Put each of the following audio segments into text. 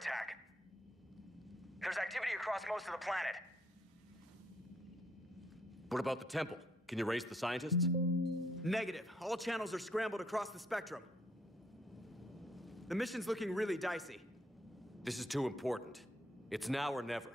attack. There's activity across most of the planet. What about the temple? Can you raise the scientists? Negative. All channels are scrambled across the spectrum. The mission's looking really dicey. This is too important. It's now or never.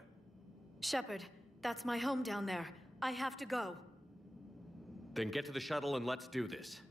Shepard, that's my home down there. I have to go. Then get to the shuttle and let's do this.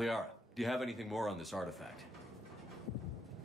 Liara, do you have anything more on this artifact?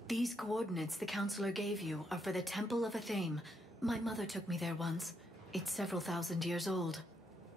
These coordinates the councilor gave you are for the Temple of Athame. My mother took me there once. It's several thousand years old.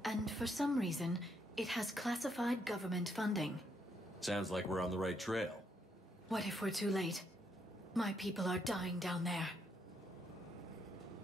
And for some reason, it has classified government funding. Sounds like we're on the right trail. What if we're too late? My people are dying down there.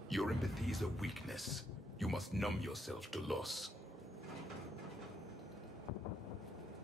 Your empathy is a weakness. You must numb yourself to loss.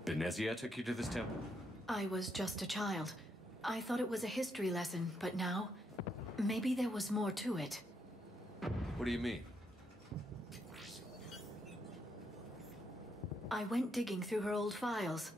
Benezia took you to this temple? I was just a child. I thought it was a history lesson, but now... Maybe there was more to it. What do you mean? I went digging through her old files.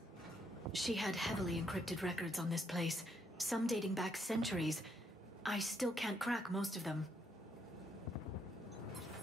She had heavily encrypted records on this place, some dating back centuries. I still can't crack most of them.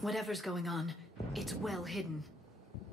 Whatever's going on, it's well hidden.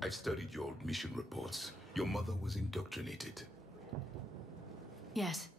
I've studied your old mission reports. Your mother was indoctrinated. Yes.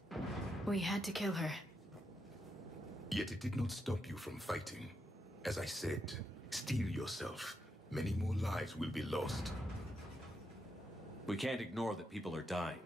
We had to kill her. Yet it did not stop you from fighting. As I said, steel yourself. Many more lives will be lost. We can't ignore that people are dying.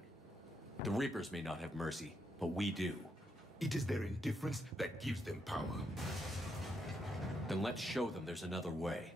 The Reapers may not have mercy, but we do. It is their indifference that gives them power. Then let's show them there's another way.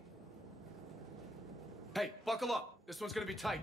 Hey, buckle up. This one's gonna be tight.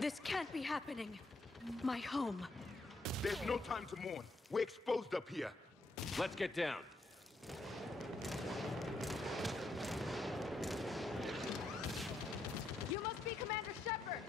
This can't be happening. My home. There's no time to mourn. We're exposed up here. Let's get down. You must be Commander Shepard!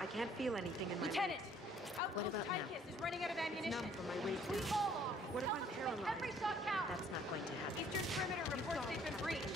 I can't feel anything in my Lieutenant! What Outpost about now? Tychus is running out of ammunition. numb from my waist We down. all are. What if Tell I'm them to make paralyzed? Every shot counts. That's not going to happen. Eastern perimeter reports they've been breached.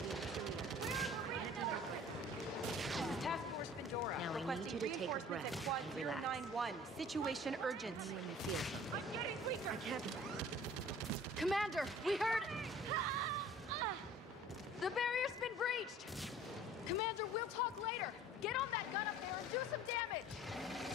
Where are the reinforcements? This is Task Force Pandora. Now, I need requesting you to take a reinforcements at breath Quad and relax. 091. Situation urgent. Tell me when you feel. I'm getting weaker. I can't. Commander, we heard... The barrier's been breached! Commander, we'll talk later. Get on that gun up there and do some damage!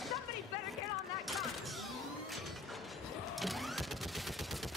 Somebody better get on that gun!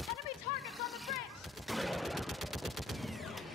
Enemy targets on the bridge!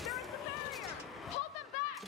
There is the barrier! Hold them back!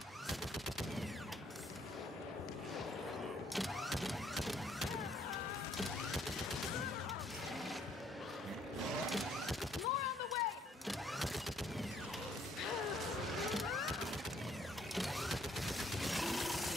More on the way!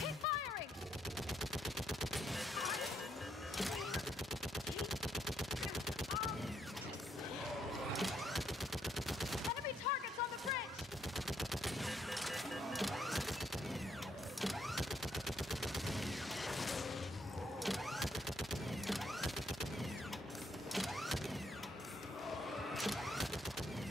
Keep firing!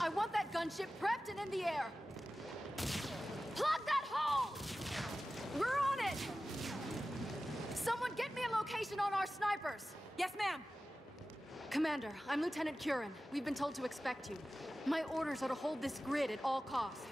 I want that gunship prepped and in the air. Plug that hole! We're on it! Someone get me a location on our snipers. Yes, ma'am. Commander, I'm Lieutenant Curran. We've been told to expect you. My orders are to hold this grid at all costs.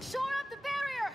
Shore up the barrier!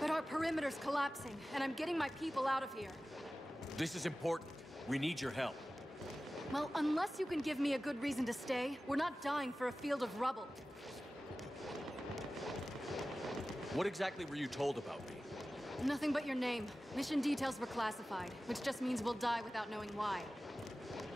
But our perimeter's collapsing, and I'm getting my people out of here. This is important. We need your help. Well, unless you can give me a good reason to stay, we're not dying for a field of rubble. What exactly were you told about me? Nothing but your name. Mission details were classified, which just means we'll die without knowing why.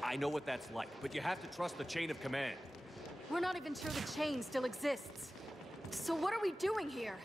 I know what that's like, but you have to trust the chain of command. We're not even sure the chain still exists. So what are we doing here?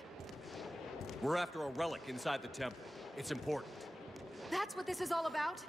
We're after a relic inside the temple. It's important. That's what this is all about?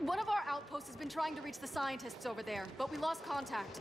One of our outposts has been trying to reach the scientists over there, but we lost contact.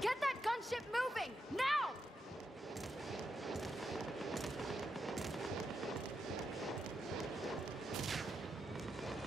Get that gunship moving! Now!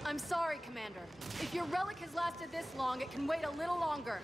I'm sorry, Commander. If your relic has lasted this long, it can wait a little longer.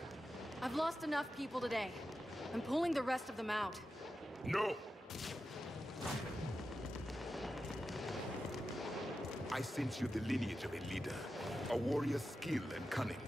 I've lost enough people today. I'm pulling the rest of them out. No! I sense you the lineage of a leader. A warrior's skill and cunning.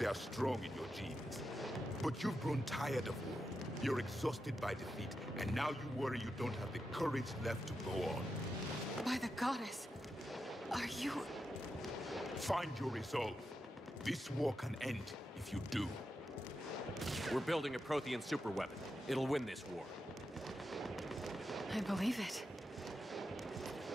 They are strong in your genes. But you've grown tired of war. You're exhausted by defeat, and now you worry you don't have the courage left to go on. By the goddess, are you... Find your resolve. This war can end if you do. We're building a Prothean superweapon. It'll win this war. I believe it.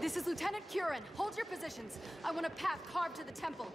This is Lieutenant Curran. Hold your positions. I want a path carved to the temple.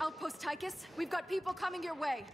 Outpost Tychus, we've got people coming your way.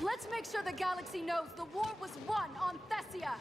Let's make sure the galaxy knows the war was won on Thessia!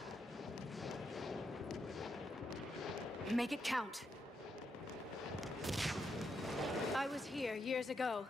Make it count. I was here years ago.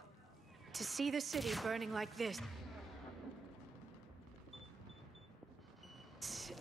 To see the city burning like this...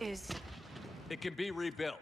is... It can be rebuilt.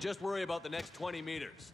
Just worry about the next 20 meters.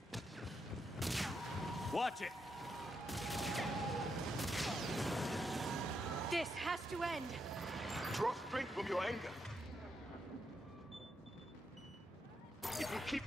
Watch it! This has to end! Draw strength from your anger. It will keep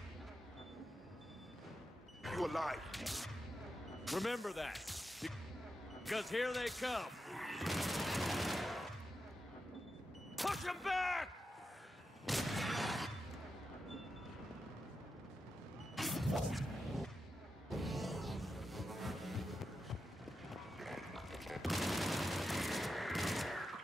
you alive. Remember that. Because here they come. Push them back!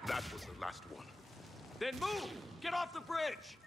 That was the last one. Then move! Get off the bridge!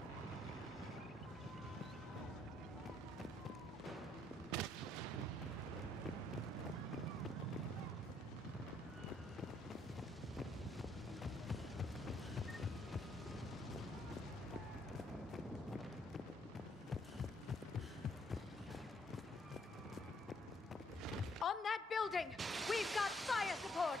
On that building, we've got fire support!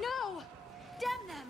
No! Damn them!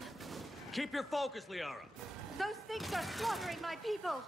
Keep your focus, Liara. Those things are slaughtering my people!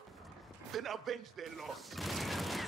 Then avenge their loss.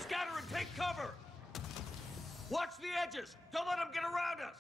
Scatter and take cover! Watch the edges! Don't let them get around us!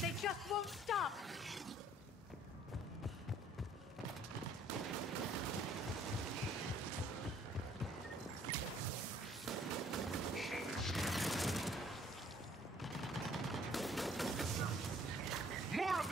They just won't stop! More of them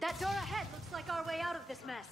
That door ahead looks like our way out of this mess.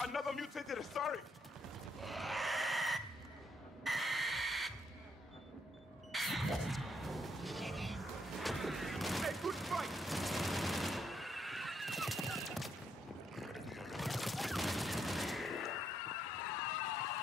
Another mutation! Senator, sorry. Hey, good fight.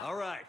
All right.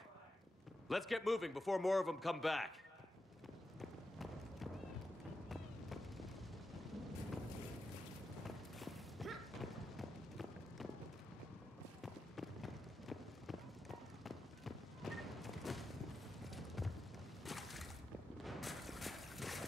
Let's get moving before more of them come back.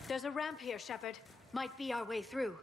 There's a ramp here, Shepard. Might be our way through.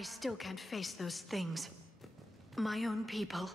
I still can't face those things. My own people.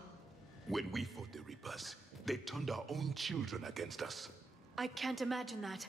When we fought the Reapers, they turned our own children against us. I can't imagine that.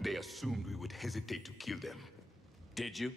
They assumed we would hesitate to kill them. Did you?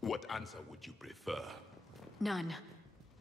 What answer would you prefer? None.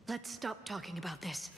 Let's stop talking about this.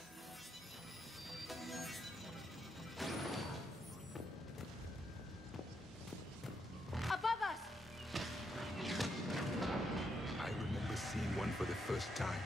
For the first time.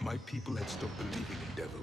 My people had stopped believing in Devil.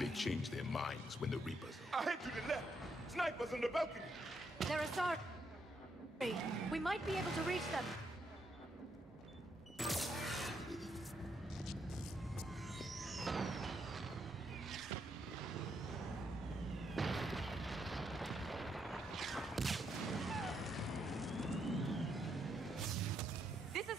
They changed their minds when the Reapers... Ahead to the left! Snipers on the balcony! They're a Sar... We might be able to reach them.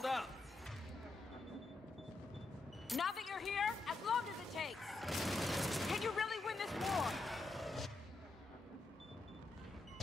Hold out? Now that you're here, as long as it takes. Can you really win this war?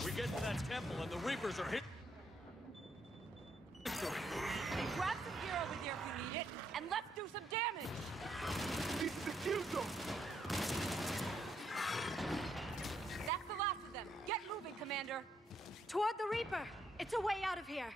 We get to that temple and the Reapers are hit. Grab some gear over there if you need it, and let's do some damage! This is the kill! That's the last of them. Get moving, Commander. Toward the Reaper! It's a way out of here.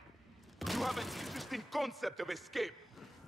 You have an interesting concept of escape.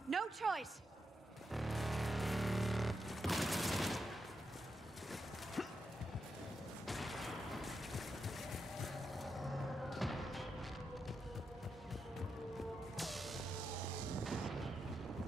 No choice.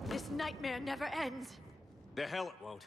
This nightmare never ends. The hell it won't.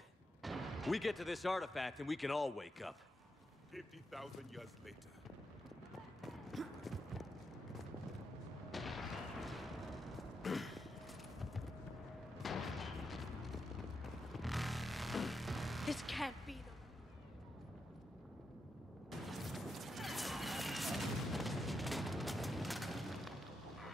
We get to this artifact and we can all wake up. 50,000 years later.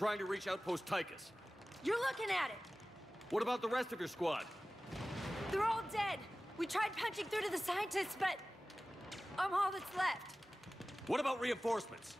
Trying to reach Outpost Tychus. You're looking at it. What about the rest of your squad? They're all dead. We tried punching through to the scientists, but I'm all that's left. What about reinforcements?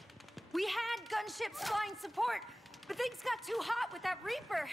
We had gunships flying support, but things got too hot with that Reaper.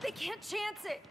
They can't chance it.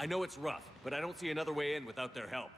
I know it's rough, but I don't see another way in without their help.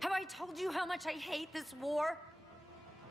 Have I told you how much I hate this war?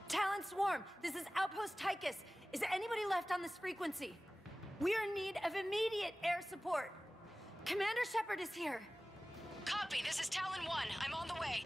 Talon Swarm, this is Outpost Tychus. Is anybody left on this frequency? We are in need of immediate air support. Commander Shepard is here. Copy, this is Talon 1. I'm on the way.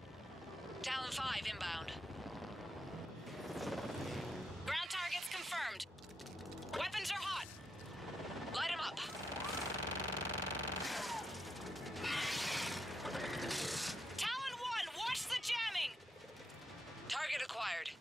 Talon 5 inbound. Ground targets confirmed. Weapons are hot. Light them up. Talon 1, watch the jamming! Target acquired.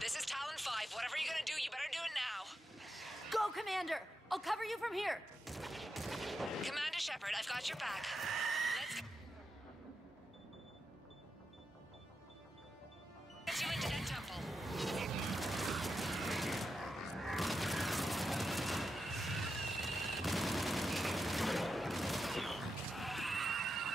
This is Talon 5. Whatever you're gonna do, you better do it now. Go, Commander! I'll cover you from here. Commander Shepard, I've got your back.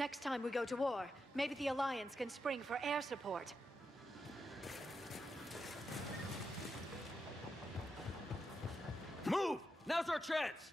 Next time we go to war, maybe the Alliance can spring for air support. Move! Now's our chance!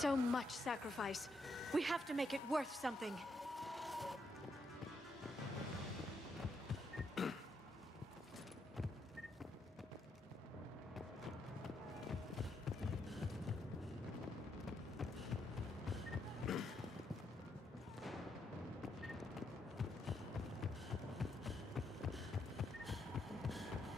So much sacrifice. We have to make it worth something.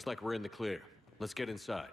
Looks like we're in the clear. Let's get inside.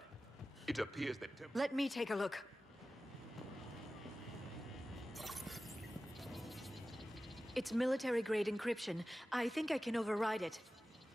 It appears that Let me take a look. It's military-grade encryption. I think I can override it.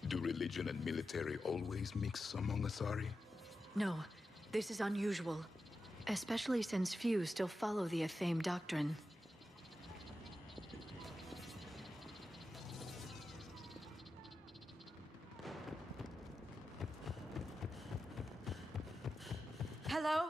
Do religion and military always mix among Asari? No, this is unusual. Especially since few still follow the Athame doctrine. Hello?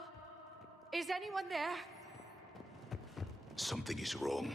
Is anyone there? Something is wrong.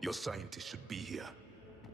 Your scientists should be here.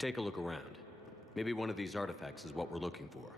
Take a look around. Maybe one of these artifacts is what we're looking for.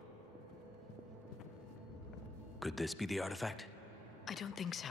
Could this be the artifact? I don't think so.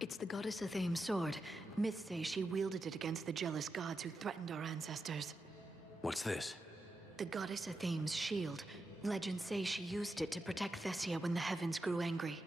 It's the goddess Athame's sword. Myths say she wielded it against the jealous gods who threatened our ancestors. What's this? The goddess Athame's shield. Legends say she used it to protect Thessia when the heavens grew angry.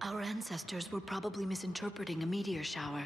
Our ancestors were probably misinterpreting a meteor shower.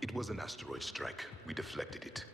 It was an asteroid strike. We deflected it.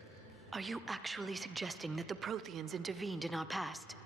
Are you actually suggesting that the Protheans intervened in our past?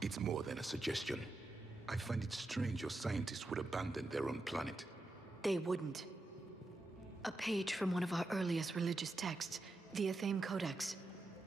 It's more than a suggestion. I find it strange your scientists would abandon their own planet. They wouldn't. A page from one of our earliest religious texts, the Athame Codex.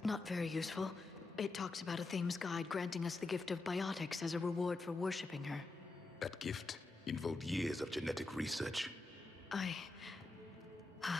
Not very useful. It talks about Athame's guide granting us the gift of biotics as a reward for worshipping her. That gift involved years of genetic research. I. Uh,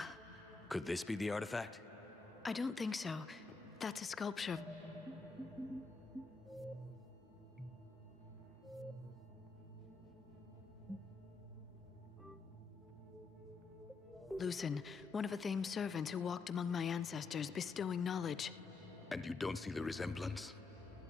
Could this be the artifact? I don't think so. That's a sculpture. Lucen, one of Athame's servants who walked among my ancestors, bestowing knowledge. And you don't see the resemblance?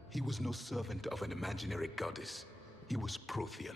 He was no servant of an imaginary goddess. He was Prothean.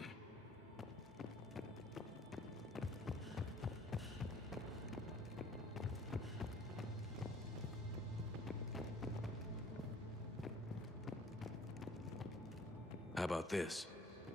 About this?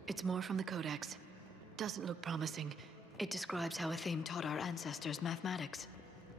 It's more from the Codex. Doesn't look promising. It describes how Athame taught our ancestors mathematics.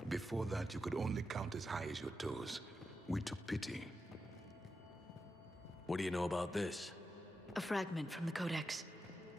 Before that, you could only count as high as your toes. We took pity. What do you know about this? A fragment from the Codex.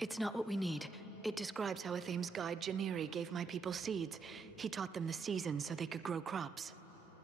It's not what we need. It describes how Athame's guide Janiri gave my people seeds. He taught them the seasons so they could grow crops.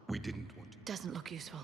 We didn't want to. Doesn't look useful.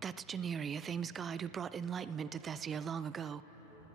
That's Janiri, Athame's guide who brought enlightenment to Thessia long ago.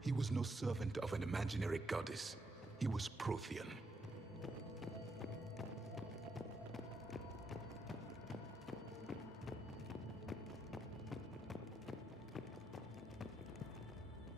He was no servant of an imaginary goddess. He was Prothean.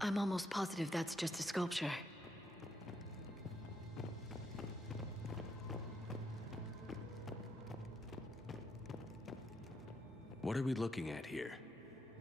I'm almost positive that's just a sculpture. What are we looking at here?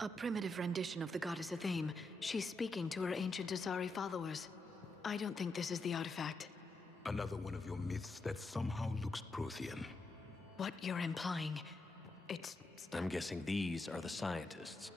A primitive rendition of the goddess Athame. She's speaking to her ancient Asari followers. I don't think this is the artifact. Another one of your myths that somehow looks Prothean. What you're implying, it's... I'm guessing these are the scientists.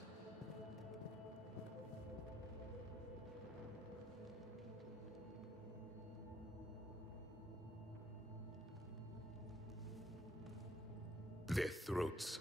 Their throats.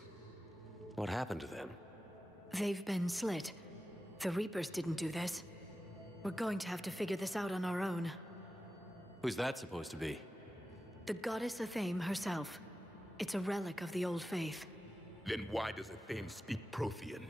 What happened to them? They've been slit. The Reapers didn't do this. We're going to have to figure this out on our own. Who's that supposed to be? The goddess Athame herself. It's a relic of the old faith. Then why does Athame speak Prothean?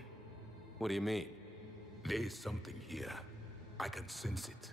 What do you mean? There is something here. I can sense it.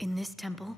In this temple?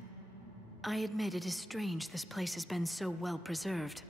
I admit it is strange this place has been so well preserved.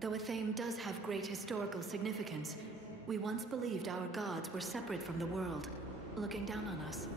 Though Athame does have great historical significance, we once believed our gods were separate from the world, looking down on us.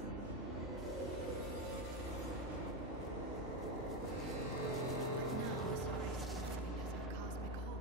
No, sorry. It's a cosmic whole.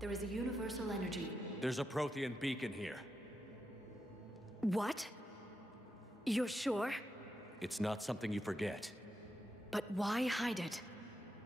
There is a universal energy. There's a Prothean beacon here. What? You're sure? It's not something you forget. But why hide it?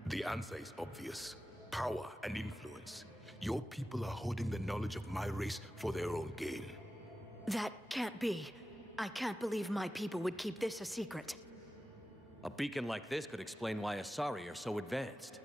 The answer is obvious. Power and influence. Your people are holding the knowledge of my race for their own gain. That can't be. I can't believe my people would keep this a secret. A beacon like this could explain why Asari are so advanced.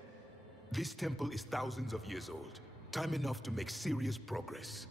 This temple is thousands of years old. Time enough to make serious progress.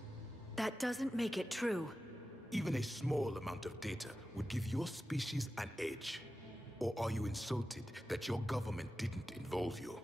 That doesn't make it true. Even a small amount of data would give your species an edge. Or are you insulted that your government didn't involve you?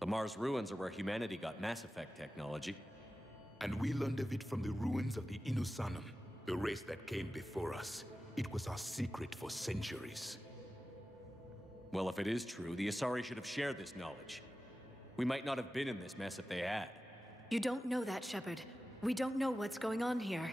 The Mars ruins are where humanity got Mass Effect technology. And we learned of it from the ruins of the Inusannon, the race that came before us. It was our secret for centuries. Well, if it is true, the Asari should have shared this knowledge. We might not have been in this mess if they had. You don't know that, Shepard. We don't know what's going on here.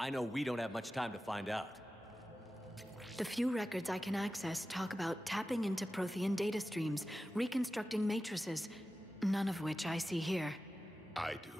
I know we don't have much time to find out. The few records I can access talk about tapping into Prothean data streams, reconstructing matrices, none of which I see here. I do.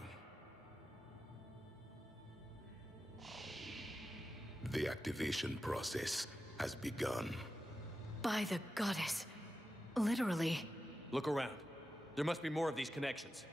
The activation process has begun. By the goddess. Literally. Look around. There must be more of these connections.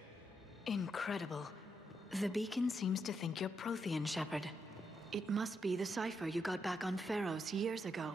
Incredible. The beacon seems to think you're Prothean, Shepard. It must be the cipher you got back on Feros years ago.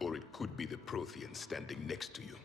Or it could be the Prothean standing next to you.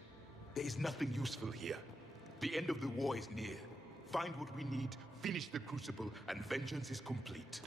There is nothing useful here. The end of the war is near. Find what we need, finish the Crucible, and vengeance is complete.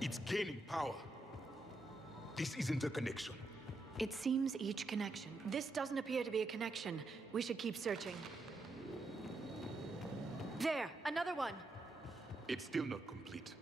It's gaining power. This isn't a connection. It seems each connection. This doesn't appear to be a connection. We should keep searching. There! Another one! It's still not complete.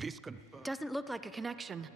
This confirms... Doesn't look like a connection.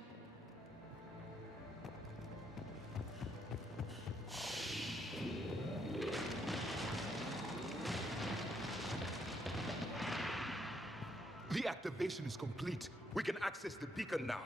The activation is complete. We can access the beacon now.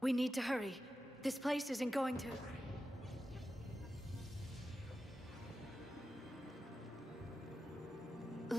We need to hurry. This place isn't going to...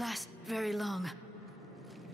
last very long.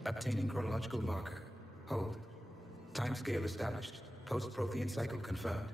Obtaining chronological marker. Hold. Timescale established. Post-Prothean cycle confirmed.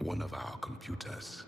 One of our computers.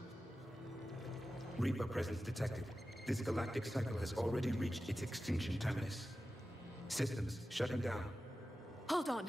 Reaper presence detected. This galactic cycle has already reached its extinction terminus. Systems shutting down. Hold on.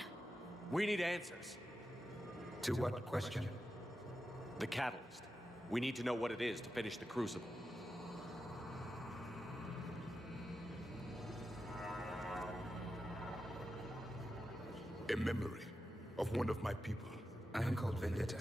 We need answers. To what question? The catalyst. We need to know what it is to finish the Crucible. A memory of one of my people. I am called Vendetta,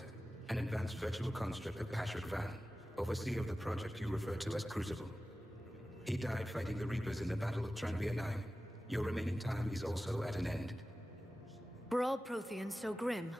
an advanced virtual construct of Patrick Van, overseer of the project you refer to as Crucible. He died fighting the Reapers in the Battle of Tranvia 9. Your remaining time is also at an end. Were all Protheans so grim?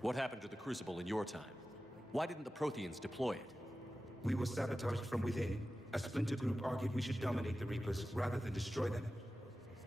What happened to the Crucible in your time? Why didn't the Protheans deploy it? We were sabotaged from within. A splinter group argued we should dominate the Reapers rather than destroy them.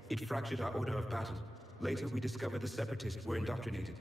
It fractured our order of battle. Later, we discovered the Separatists were indoctrinated.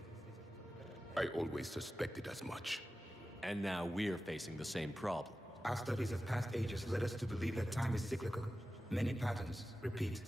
I always suspected as much. And now we're facing the same problem. Our studies of past ages led us to believe that time is cyclical. Many patterns repeat.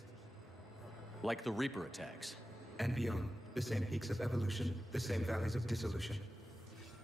Like the Reaper attacks. And beyond, the same peaks of evolution, the same valleys of dissolution.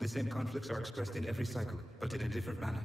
The same conflicts are expressed in every cycle, but in a different manner.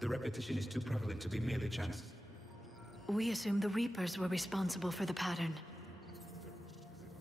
The repetition is too prevalent to be merely chance. We assume the Reapers were responsible for the pattern.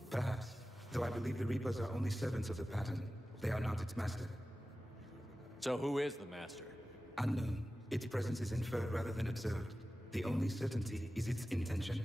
Perhaps. Though I believe the Reapers are only servants of the pattern. They are not its master. So who is the master? Unknown. Its presence is inferred rather than observed. The only certainty is its intention.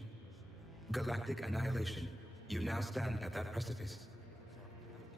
Galactic annihilation. You now stand at that precipice.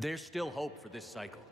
There's still hope for this cycle.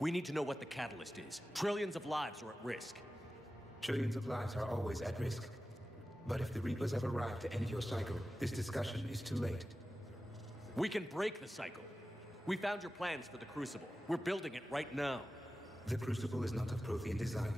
We need to know what the catalyst is. Trillions of lives are at risk. Trillions of lives are always at risk. But if the Reapers have arrived to end your cycle, this discussion is too late. We can break the cycle. We found your plans for the Crucible. We're building it right now. The Crucible is not of Prothean design.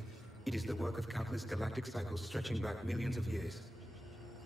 It is the work of countless galactic cycles stretching back millions of years.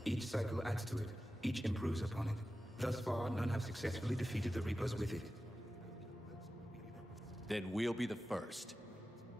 Each cycle adds to it. Each improves upon it. Thus far, none have successfully defeated the Reapers with it. Then we'll be the first.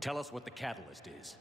Tell us what the catalyst is.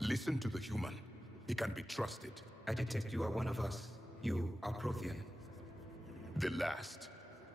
Listen to the human. He can be trusted. I detect you are one of us. You are Prothean. The last.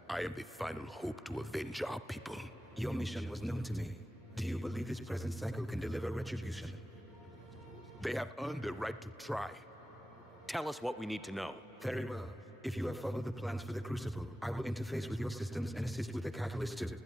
I am the final hope to avenge our people. Your mission was known to me. Do you believe this present cycle can deliver retribution? They have earned the right to try. Tell us what we need to know. Very well. If you have followed the plans for the Crucible, I will interface with your systems and assist with the catalyst too.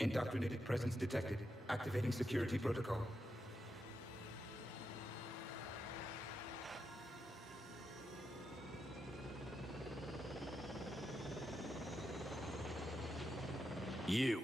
Indoctrinated presence detected. Activating security protocol. You.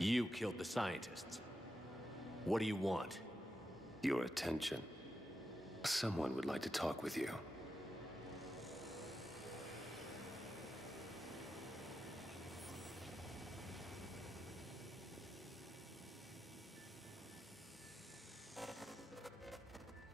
You killed the scientists. What do you want? Your attention. Someone would like to talk with you.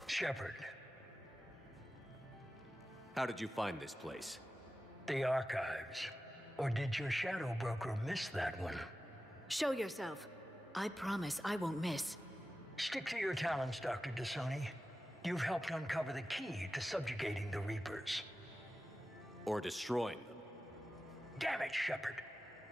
Shepard. How did you find this place? The archives. Or did your shadow broker miss that one? Show yourself. I promise I won't miss. Stick to your talents, Dr. T'Soni. You've helped uncover the key to subjugating the Reapers. Or destroying them. Damn it, Shepard.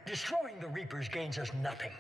Destroying the Reapers gains us nothing.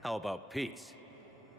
How about peace?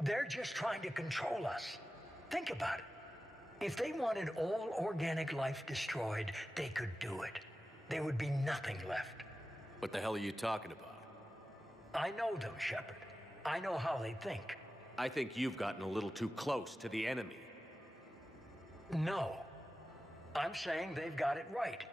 They're just trying to control us. Think about it. If they wanted all organic life destroyed, they could do it. There would be nothing left. What the hell are you talking about? I know them, Shepard. I know how they think. I think you've gotten a little too close to the enemy. No. I'm saying they've got it right.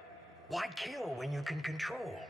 Why kill when you can control?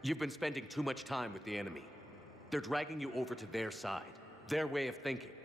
You've been spending too much time with the enemy. They're dragging you over to their side, their way of thinking.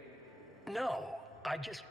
No, I just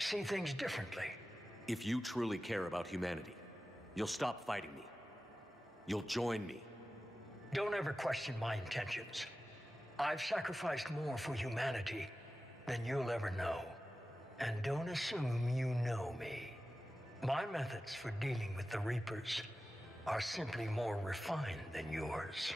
see things differently. If you truly care about humanity, you'll stop fighting me. You'll join me. Don't ever question my intentions. I've sacrificed more for humanity than you'll ever know. And don't assume you know me. My methods for dealing with the Reapers are simply more refined than yours.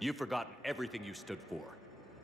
You've forgotten everything you stood for.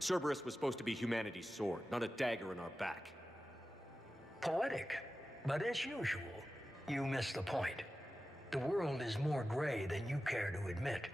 Cerberus was supposed to be humanity's sword, not a dagger in our back. Poetic, but as usual, you miss the point. The world is more gray than you care to admit.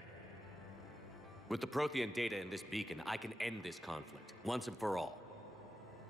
With the Prothean data in this beacon, I can end this conflict, once and for all.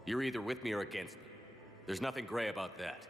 You're either with me or against me. There's nothing gray about that.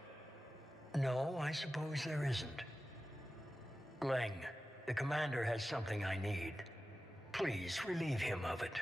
No, I suppose there isn't. Leng, the commander has something I need. Please relieve him of it.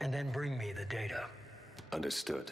And then bring me the data. Understood.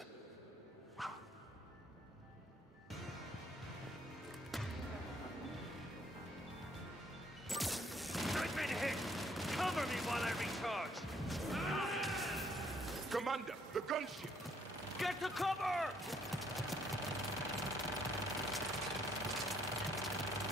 Commander, the gunship! Get to cover!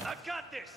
I've got this!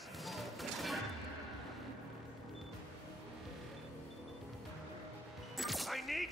I need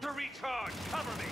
to recharge. Cover me.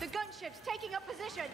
The gunship's taking up position.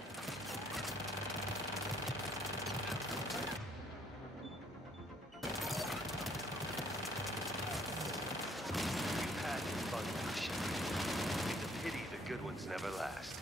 never last.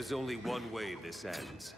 There's only one way this ends.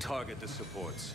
Target the supports.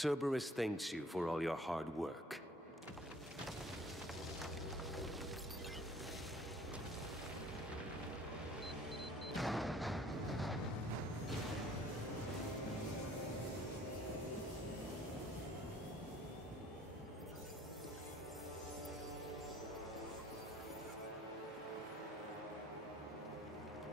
Cerberus thanks you for all your hard work.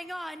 Hang on.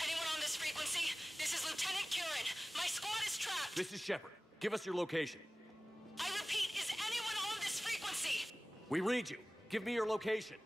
Anyone on this frequency? This is Lieutenant Curran. My squad is trapped. This is Shepard. Give us your location. We read you. Give me your location.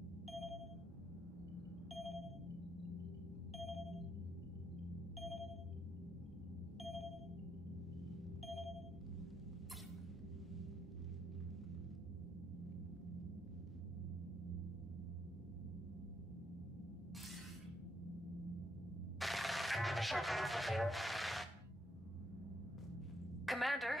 Commander?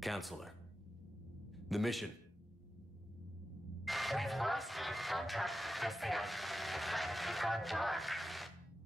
Councilor. The mission. We've lost contact with the It's gone dark.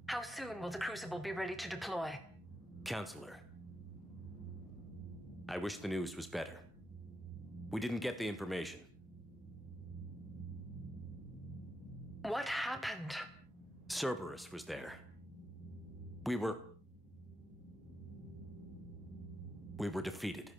How soon will the Crucible be ready to deploy? Councilor. I wish the news was better. We didn't get the information. What happened? Cerberus was there. We were. We were defeated.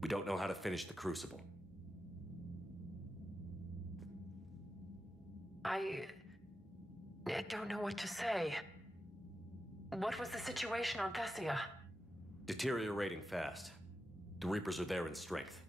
We don't know how to finish the Crucible. I. I don't know what to say. What was the situation on Thessia? Deteriorating fast. The Reapers are there in strength.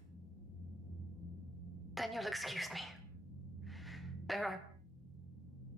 Then you'll excuse me. There are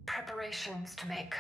preparations to make,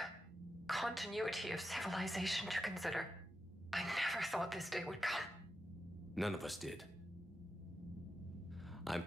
continuity of civilization to consider. I never thought this day would come. None of us did. I'm.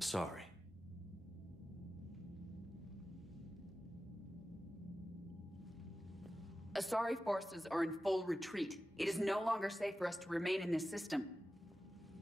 sorry. Asari forces are in full retreat. It is no longer safe for us to remain in this system.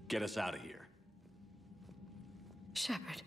Get us out of here. Shepard.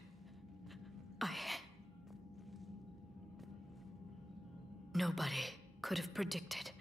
Nobody could have predicted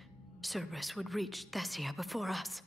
Cerberus would reach Thessia before us.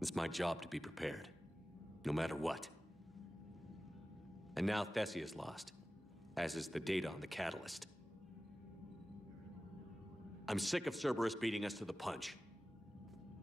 It's my job to be prepared, no matter what. And now Thessia's lost, as is the data on the Catalyst. I'm sick of Cerberus beating us to the punch.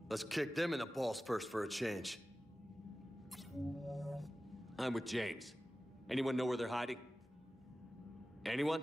Let's kick them in the balls first for a change. I'm with James. Anyone know where they're hiding? Anyone?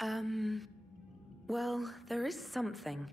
Um. Well, there is something.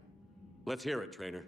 Let's hear it, Traynor.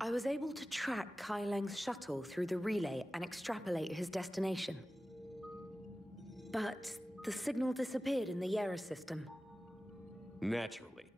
I was able to track Kai Leng's shuttle through the relay and extrapolate his destination. But the signal disappeared in the Iera system. Naturally.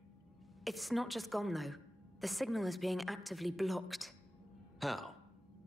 It's not just gone, though. The signal is being actively blocked. How?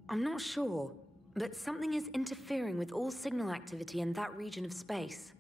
I'm not sure, but something is interfering with all signal activity in that region of space.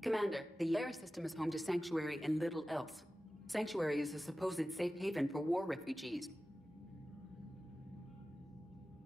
Commander, the Iera system is home to Sanctuary and little else. Sanctuary is a supposed safe haven for war refugees.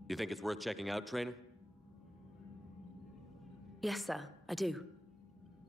You think it's worth checking out, Traynor? Yes, sir, I do.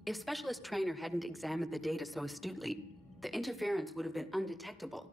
If Specialist Traynor hadn't examined the data so astutely, the interference would have been undetectable.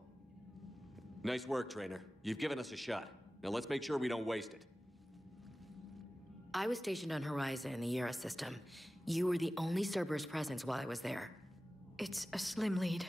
Nice work, Traynor. You've given us a shot. Now let's make sure we don't waste it. I was stationed on Horizon in the Iera system. You were the only Cerberus presence while I was there. It's a slim lead.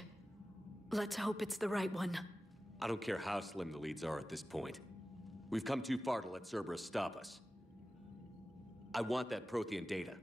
Let's hope it's the right one. I don't care how slim the leads are at this point. We've come too far to let Cerberus stop us. I want that Prothean data.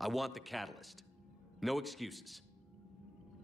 I want the catalyst. No excuses.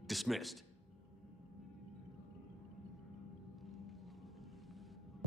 Dismissed.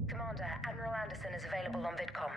Commander, Admiral Anderson is available on VidCom.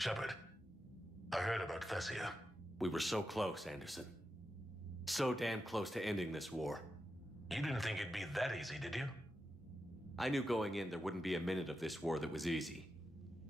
Shepard, I heard about Thessia. We were so close, Anderson. So damn close to ending this war. You didn't think it'd be that easy, did you? I knew going in there wouldn't be a minute of this war that was easy.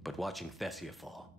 But watching Thessia fall,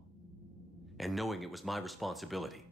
and knowing it was my responsibility.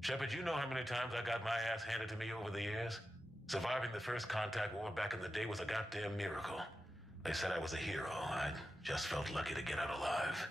Shepard, you know how many times I got my ass handed to me over the years? Surviving the first contact war back in the day was a goddamn miracle. They said I was a hero. I just felt lucky to get out alive.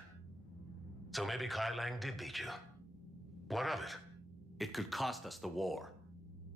So maybe Kai Leng did beat you. What of it? It could cost us the war.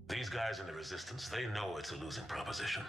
These guys in the Resistance, they know it's a losing proposition.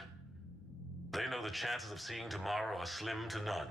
They know the chances of seeing tomorrow are slim to none.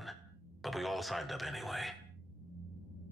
But we all signed up anyway.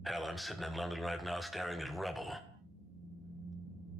Hell, I'm sitting in London right now staring at rubble.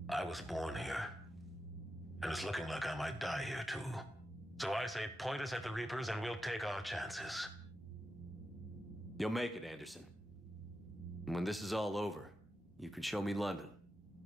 I was born here. And it's looking like I might die here too. So I say point us at the Reapers and we'll take our chances. You'll make it, Anderson. And when this is all over, you can show me London.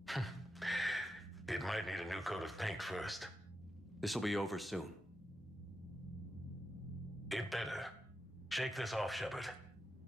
it might need a new coat of paint first. This will be over soon. It better. Shake this off, Shepard.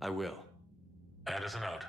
I will. Anderson out.